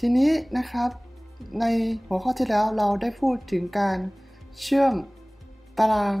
ทีนะครับในหัวข้อที่แล้วเราได้พูดถึงการเชื่อมตาราง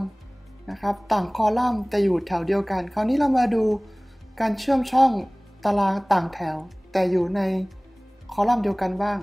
นะครับต่างคอลัมน์แต่อยู่แถวเดียวกัน คราวนี้เรามาดูการเชื่อมช่องตารางต่างแถว แต่อยู่ในคอลัมน์เดียวกันบ้าง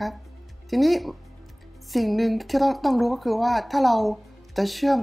ครับทีนี้สิ่งหนึ่งที่ต้องต้องรู้ก็คือว่าถ้าเราจะเชื่อม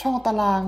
ช่องตาราง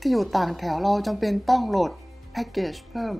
ที่อยู่ต่างแถวเราจำเป็นต้องโหลดแพ็กเกจเพิ่ม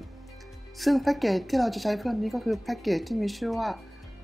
ซึ่งแพ็กเกจที่เราจะใช้เพิ่มนี้ก็คือแพ็กเกจที่มีชื่อว่า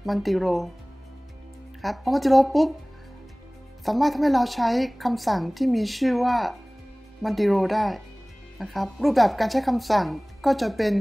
Mantiro ครับพอ Mantiro ปุ๊บ สามารถทำให้เราใช้คำสั่งที่มีชื่อว่า Mantiro ได้นะครับ รูปแบบการใช้คำสั่งก็จะเป็น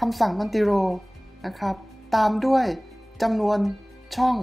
คำสั่ง Mantiro นะครับ ตามด้วยจำนวนช่อง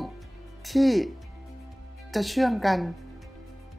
ที่จะเชื่อมกัน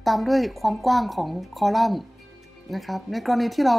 ตามด้วยความกว้างของคอลัมน์นะครับ ในกรณีที่เรา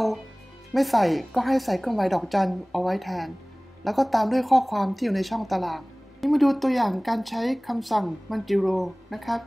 ไม่ใส่ก็ให้ใส่เครื่องหมายดอกจันเอาไว้แทน แล้วก็ตามด้วยข้อความที่อยู่ในช่องตาราง นี่มาดูตัวอย่างการใช้คำสั่ง Manjiro นะครับ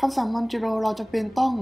คำสั่ง Manjiro เราจะเป็นต้อง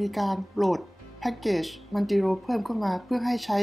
มีการโหลดแพ็กเกจ Manjiro เพิ่มขึ้นมาเพื่อให้ใช้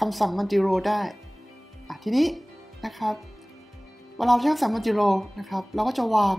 คำสั่ง Manjiro ได้ทีนี้นะครับเวลาใช้คำสั่ง Manjiro นะครับเราก็จะวาง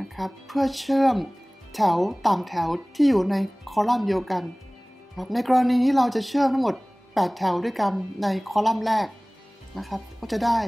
นะครับเพื่อเชื่อมแถวต่างแถวที่อยู่ในคอลัมน์เดียวกันครับในกรณีนี้เราจะเชื่อมทั้งหมด 8 แถวด้วยกันในคอลัมน์แรกนะครับ ก็จะได้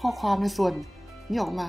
ข้อความในส่วนนี้ออกมา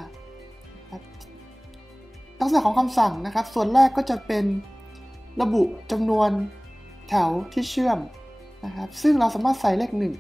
ลักษณะของคำสั่งนะครับ ส่วนแรกก็จะเป็นระบุจำนวนแถวที่เชื่อมนะครับ ซึ่งเราสามารถใส่เลขหนึ่ง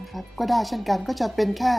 นะครับ ก็ได้เช่นกันก็จะเป็นแค่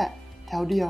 แถวเดียว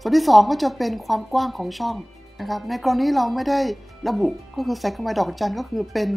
ส่วนที่ 2 ก็จะเป็นความกว้างของช่องนะครับ ในกรณีเราไม่ได้ระบุก็คือใส่เข้ามาดอกจันก็คือเป็น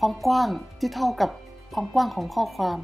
ความกว้างที่เท่ากับความกว้างของข้อความ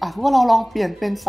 อะถือว่าเราลองเปลี่ยนเป็น 3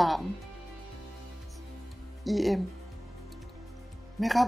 em ไหมครับ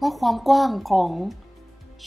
ว่าความกว้างของ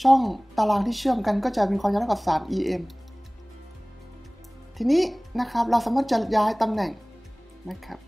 ช่องตารางที่เชื่อมกันก็จะมีความยาวเท่ากับ 3 em ทีนี้นะครับเราสามารถจะย้ายตำแหน่งนะครับ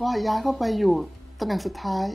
ก็ย้ายเข้าไปอยู่ตำแหน่งสุดท้าย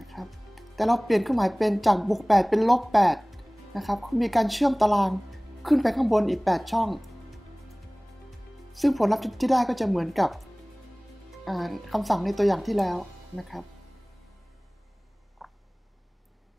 นะครับ แต่เราเปลี่ยนเครื่องหมายเป็นจากบวก8เป็นลบ8 นะครับมีการเชื่อมตารางขึ้นไปข้างบนอีก 8 ช่อง ซึ่งผลลัพธ์ที่ได้ก็จะเหมือนกับคำสั่งในตัวอย่างที่แล้วนะครับ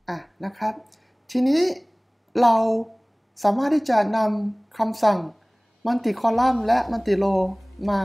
อะนะครับ ทีนี้เราสามารถที่จะนำคำสั่งมัลติคอลัมน์และมัลติโลมา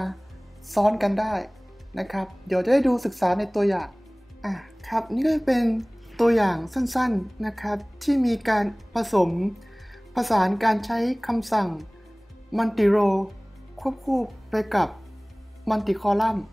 ซ้อนกันได้นะครับ เดี๋ยวจะได้ดูศึกษาในตัวอย่างอะครับ นี่ก็เป็น ตัวอย่างสั้นๆนะครับที่มีการผสมผสานการใช้คำสั่งมัลติโรควบคู่ไปกับมัลติคอลัมน์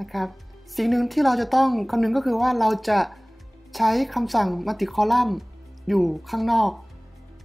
นะครับสิ่งหนึ่งที่เราจะต้องคำนึงก็คือว่าเราจะใช้คำสั่งมัลติคอลัมน์อยู่ข้างนอก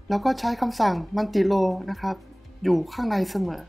แล้วก็ใช้คำสั่งมัลติโลนะครับอยู่ข้างในเสมอ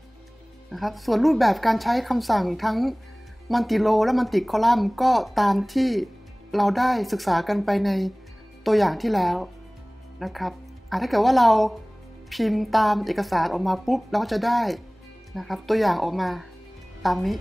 นะครับส่วนรูปแบบการใช้คำสั่งทั้งมัลติโลและมัลติคอลัมน์ก็ตามที่ เราได้ศึกษากันไปในตัวอย่างที่แล้วนะครับถ้าเกิดว่าเราพิมพ์ตามเอกสารออกมาปุ๊บเราก็จะได้นะครับตัวอย่างออกมาตามนี้